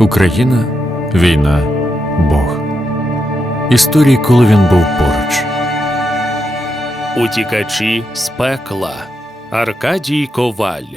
Україна, війна, Бог. Історії, коли він був поруч. Утікачі з пекла. Аркадій Коваль.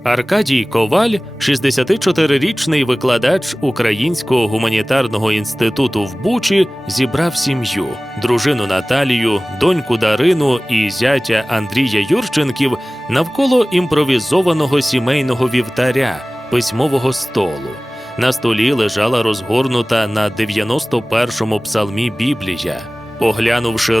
Аркадій Коваль 64-річний викладач Українського гуманітарного інституту в Бучі, зібрав сім'ю, дружину Наталію, доньку Дарину і зятя Андрія Юрченків навколо імпровізованого сімейного вівтаря, письмового столу. На столі лежала розгорнута на 91-му псалмі Біблія. Оглянувши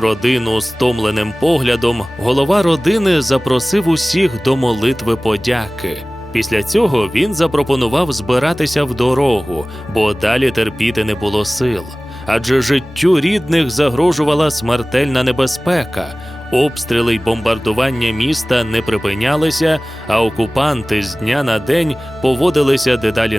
родину стомленим поглядом, голова родини запросив усіх до молитви подяки. Після цього він запропонував збиратися в дорогу, бо далі терпіти не було сил. Адже життю рідних загрожувала смертельна небезпека. Обстріли й бомбардування міста не припинялися, а окупанти з дня на день поводилися дедалі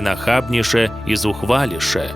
нахабніше і зухваліше.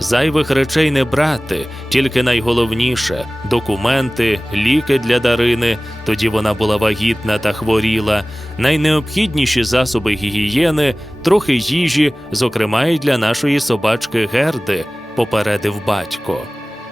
Зайвих речей не брати, тільки найголовніше документи, ліки для Дарини. Тоді вона була вагітна та хворіла, найнеобхідніші засоби гігієни, трохи їжі, зокрема й для нашої собачки Герди, попередив батько.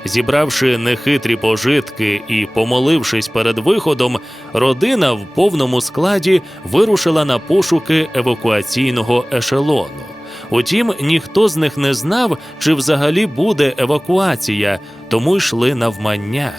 Зібравши нехитрі пожитки і помолившись перед виходом, родина в повному складі вирушила на пошуки евакуаційного ешелону. Утім, ніхто з них не знав, чи взагалі буде евакуація, тому йшли навмання.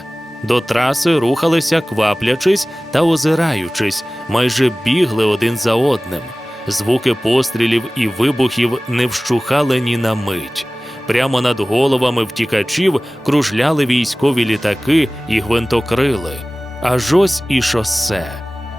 До траси рухалися, кваплячись та озираючись, майже бігли один за одним. Звуки пострілів і вибухів не вщухали ні на мить. Прямо над головами втікачів кружляли військові літаки і гвинтокрили. Аж ось і шосе.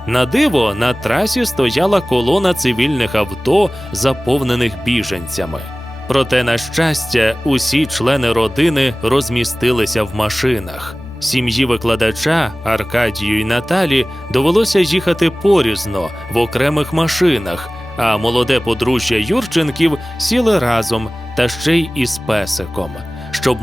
На диво на трасі стояла колона цивільних авто, заповнених біженцями. Проте, на щастя, усі члени родини розмістилися в машинах. Сім'ї викладача Аркадію і Наталі довелося їхати порізно в окремих машинах, а молоде подружжя Юрченків сіли разом та ще й із песиком. Щоб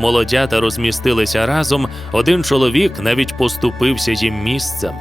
молодята розмістилися разом, один чоловік навіть поступився їм місцем.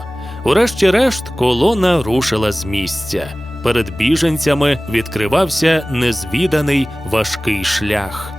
Урешті-решт колона рушила з місця. Перед біженцями відкривався незвіданий важкий шлях.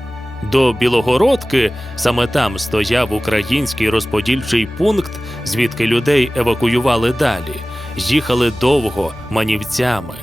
До Білогородки саме там стояв український розподільчий пункт, звідки людей евакуювали далі. Їхали довго манівцями.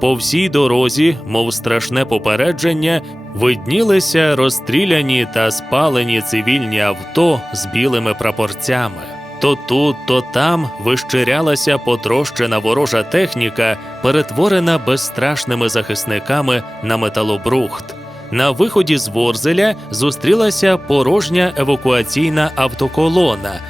По всій дорозі, мов страшне попередження, виднілися розстріляні та спалені цивільні авто з білими прапорцями. То тут, то там вищирялася потрощена ворожа техніка, перетворена безстрашними захисниками на металобрухт. На виході з Ворзеля зустрілася порожня евакуаційна автоколона,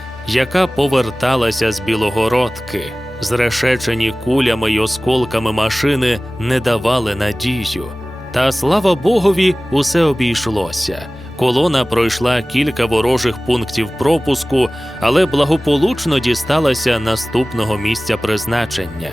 яка поверталася з Білогородки. Зрешечені кулями й осколками машини не давали надію. Та слава Богові, усе обійшлося. Колона пройшла кілька ворожих пунктів пропуску, але благополучно дісталася наступного місця призначення.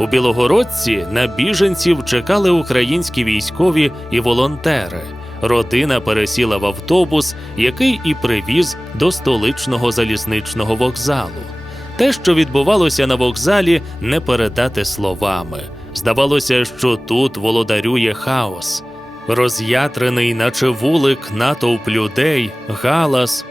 У Білогородці на біженців чекали українські військові і волонтери. Родина пересіла в автобус, який і привіз до столичного залізничного вокзалу. Те, що відбувалося на вокзалі, не передати словами. Здавалося, що тут володарює хаос. Роз'ятрений, наче вулик, натовп людей, галас,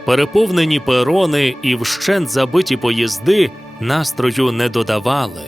переповнені перони і вщент забиті поїзди настрою не додавали.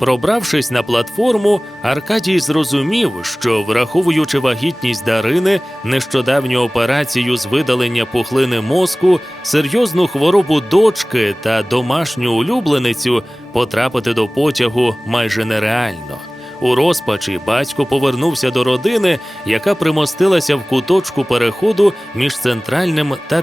Пробравшись на платформу, Аркадій зрозумів, що, враховуючи вагітність Дарини, нещодавню операцію з видалення пухлини мозку, серйозну хворобу дочки та домашню улюбленицю, потрапити до потягу майже нереально. У розпачі батько повернувся до родини, яка примостилася в куточку переходу між центральним та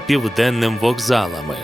південним вокзалами.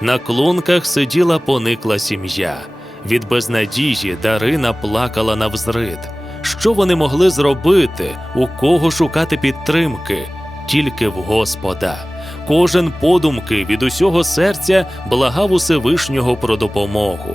На клунках сиділа поникла сім'я. Від безнадії Дарина плакала навзрид. Що вони могли зробити, у кого шукати підтримки? Тільки в Господа. Кожен подумки від усього серця благав Усевишнього про допомогу.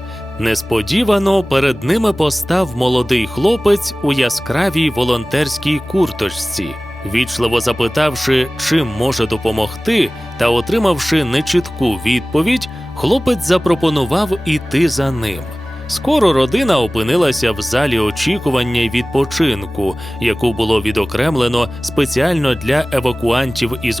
Несподівано перед ними постав молодий хлопець у яскравій волонтерській курточці. Вічливо запитавши, чим може допомогти, та отримавши нечітку відповідь, хлопець запропонував іти за ним. Скоро родина опинилася в залі очікування й відпочинку, яку було відокремлено спеціально для евакуантів із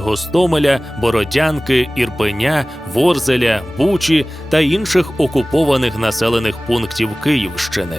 Гостомеля, Бородянки, Ірпеня, Ворзеля, Бучі та інших окупованих населених пунктів Київщини.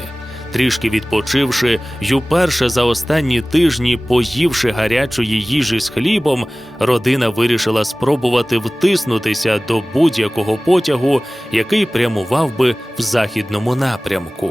Трішки відпочивши й уперше за останні тижні поївши гарячої їжі з хлібом, родина вирішила спробувати втиснутися до будь-якого потягу, який прямував би в західному напрямку.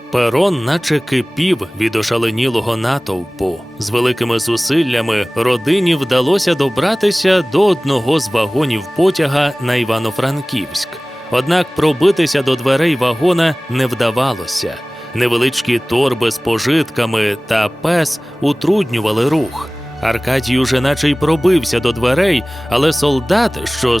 Перон наче кипів від ошаленілого натовпу. З великими зусиллями родині вдалося добратися до одного з вагонів потяга на Івано-Франківськ. Однак пробитися до дверей вагона не вдавалося. Невеличкі торби з пожитками та пес утруднювали рух. Аркадій уже наче й пробився до дверей, але солдат, що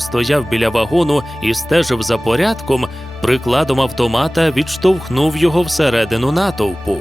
стояв біля вагону і стежив за порядком, прикладом автомата відштовхнув його всередину натовпу.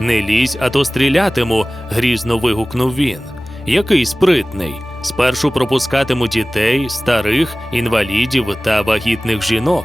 Не лізь, а то стрілятиму, грізно вигукнув він. Який спритний. Спершу пропускатиму дітей, старих, інвалідів та вагітних жінок.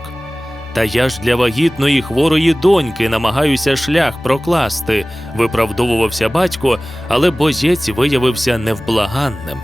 Та я ж для вагітної хворої доньки намагаюся шлях прокласти, виправдовувався батько, але боєць виявився невблаганним.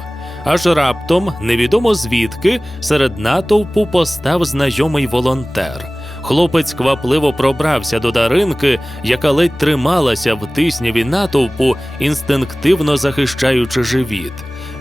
Аж раптом, невідомо звідки, серед натовпу постав знайомий волонтер. Хлопець квапливо пробрався до даринки, яка ледь трималася в тисняві натовпу, інстинктивно захищаючи живіт.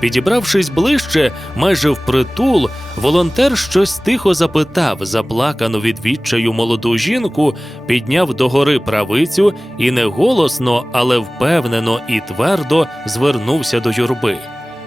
Підібравшись ближче, майже впритул, волонтер щось тихо запитав заплакану від відчаю молоду жінку, підняв догори правицю і не голосно, але впевнено і твердо звернувся до юрби.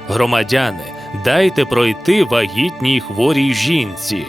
Громадяни, дайте пройти вагітній хворій жінці.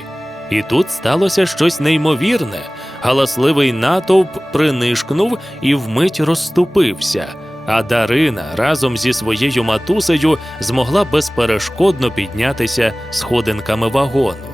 І тут сталося щось неймовірне. Галасливий натовп принишкнув і вмить розступився. А Дарина разом зі своєю матусею змогла безперешкодно піднятися сходинками вагону.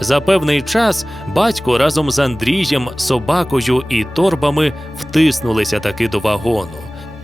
За певний час батько разом з Андрієм, собакою і торбами втиснулися таки до вагону.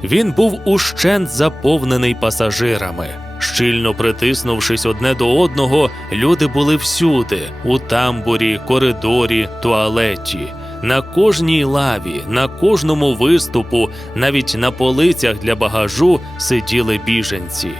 Він був ущент заповнений пасажирами. Щільно притиснувшись одне до одного, люди були всюди: у тамбурі, коридорі, туалеті. На кожній лаві, на кожному виступу, навіть на полицях для багажу сиділи біженці.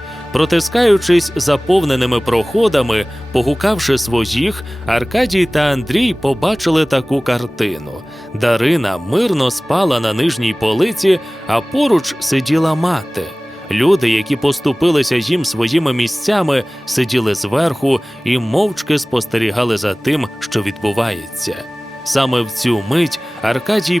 Протискаючись заповненими проходами, погукавши своїх, Аркадій та Андрій побачили таку картину. Дарина мирно спала на нижній полиці, а поруч сиділа мати. Люди, які поступилися їм своїми місцями, сиділи зверху і мовчки спостерігали за тим, що відбувається. Саме в цю мить Аркадій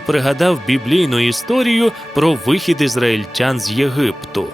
пригадав біблійну історію про вихід ізраїльтян з Єгипту.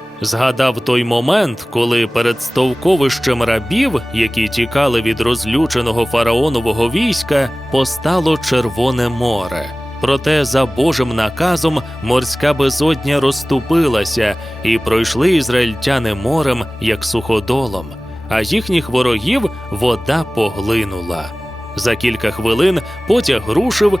Згадав той момент, коли перед стовковищем рабів, які тікали від розлюченого фараонового війська, постало Червоне море. Проте за Божим наказом морська безодня розступилася, і пройшли ізраїльтяни морем, як суходолом, а їхніх ворогів вода поглинула. За кілька хвилин потяг рушив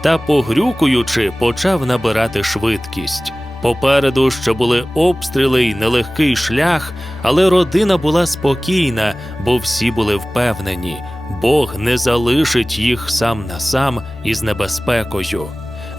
та, погрюкуючи, почав набирати швидкість. Попереду ще були обстріли й нелегкий шлях, але родина була спокійна, бо всі були впевнені, Бог не залишить їх сам на сам із небезпекою.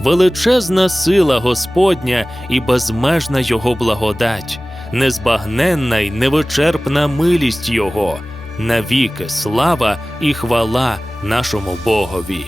Величезна сила Господня і безмежна Його благодать, незбагненна й невичерпна милість Його, навіки слава і хвала нашому Богові.